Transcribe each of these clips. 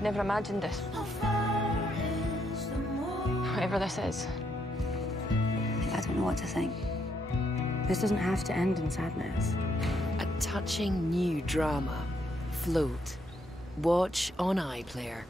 I'd never imagined this. Whatever this is. I don't know what to think. This doesn't have to end in sadness. A touching new drama. Float. Watch on iPlayer.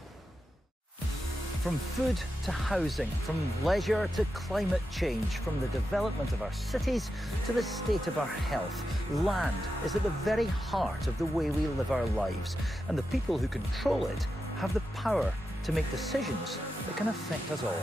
From food to housing, from leisure to climate change, from the development of our cities to the state of our health, land is at the very heart of the way we live our lives. And the people who control it have the power to make decisions that can affect us all.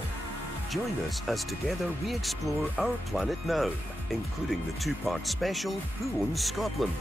Join us as together we explore our planet now, including the two part special Who Owns Scotland?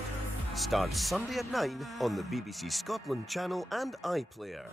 Starts Sunday at 9 on the BBC Scotland channel and iPlayer.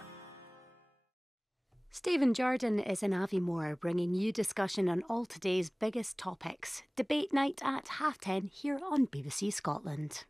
Stephen Jardine is in Aviemore bringing you discussion on all today's biggest topics. Debate night at half ten here on BBC Scotland.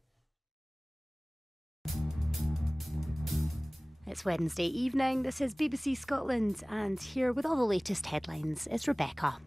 It's Wednesday evening. This is BBC Scotland, and here with all the latest headlines is Rebecca.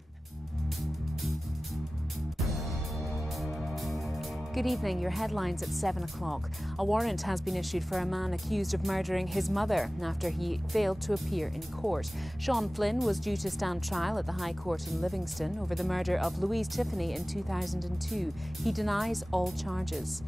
Good evening. Your headlines at 7 o'clock. A warrant has been issued for a man accused of murdering his mother after he failed to appear in court. Sean Flynn was due to stand trial at the High Court in Livingston over the murder of Louise Tiffney in 2002. He denies all charges.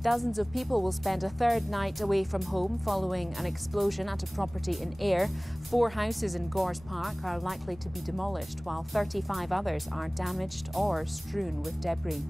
Dozens of people will spend a third night away from home following an explosion at a property in Ayr. Four houses in Gorse Park are likely to be demolished, while 35 others are damaged or strewn with debris.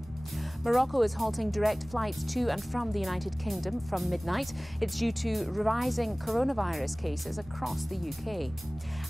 Morocco is halting direct flights to and from the United Kingdom from midnight. It's due to rising coronavirus cases across the UK.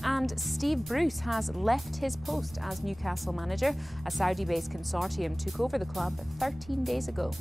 And Steve Bruce has left his post as Newcastle manager. A Saudi based consortium took over the club 13 days ago.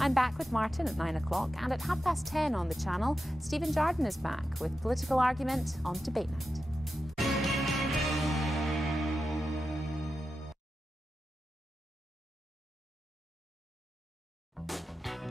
I'm back with Martin at 9 o'clock, and at half past 10 on the channel, Stephen Jardine is back with political argument on debate night.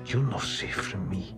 You're not safe from me.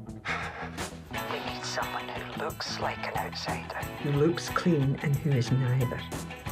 We need someone who looks like an outsider. Who looks clean and who is neither.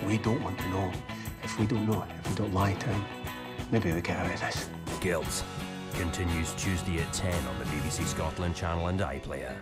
We don't want to know. If we don't know, if we don't lie to him, maybe we get out of this. Guilt continues Tuesday at 10 on the BBC Scotland channel and iPlayer.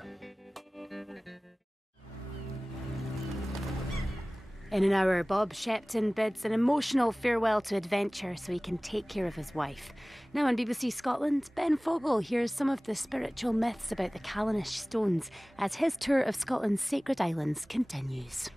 In an hour, Bob Shepton bids an emotional farewell to adventure so he can take care of his wife. Now on BBC Scotland, Ben Fogle hears some of the spiritual myths about the Callanish stones as his tour of Scotland's sacred islands continues.